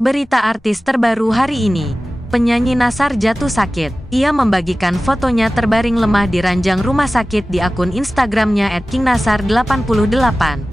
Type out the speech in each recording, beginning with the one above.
Berita artis terbaru hari ini. Penyanyi Nasar jatuh sakit. Ia membagikan fotonya terbaring lemah di ranjang rumah sakit di akun Instagramnya @kingnasar88.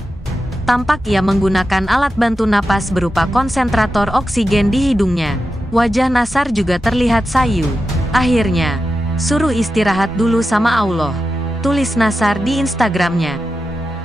Tampak ia menggunakan alat bantu napas berupa konsentrator oksigen di hidungnya. Wajah Nasar juga terlihat sayu. Akhirnya, suruh istirahat dulu sama Allah. Tulis Nasar di Instagramnya.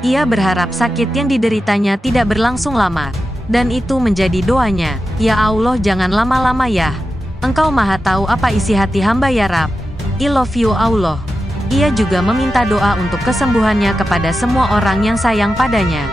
Ia berharap sakit yang dideritanya tidak berlangsung lama. Dan itu menjadi doanya, Ya Allah jangan lama-lama ya. Engkau maha tahu apa isi hati hamba ya Rab. I love you Allah. Ia juga meminta doa untuk kesembuhannya kepada semua orang yang sayang padanya.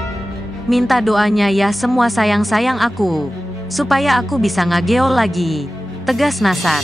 Minta doanya ya semua sayang-sayang aku. Supaya aku bisa ngageol lagi. Tegas Nasar.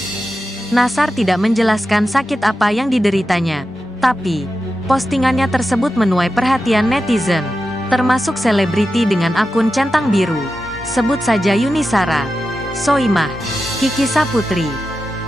Nasar tidak menjelaskan sakit apa yang dideritanya. Tapi, postingannya tersebut menuai perhatian netizen termasuk selebriti dengan akun centang biru. Sebut saja Yunisara, Soimah, Kiki Saputri,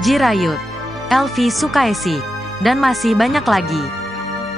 Jirayut, Elvi Sukaisi, dan masih banyak lagi.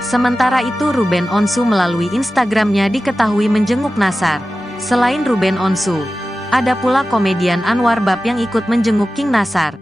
Sementara itu Ruben Onsu melalui Instagramnya diketahui menjenguk Nasar. Selain Ruben Onsu, ada pula komedian Anwar Bab yang ikut menjenguk King Nasar.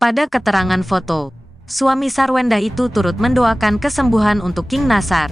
Pada keterangan foto, suami Sarwenda itu turut mendoakan kesembuhan untuk King Nasar.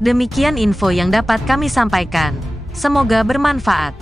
Demikian info yang dapat kami sampaikan. Semoga bermanfaat.